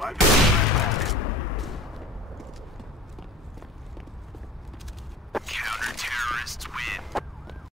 I'm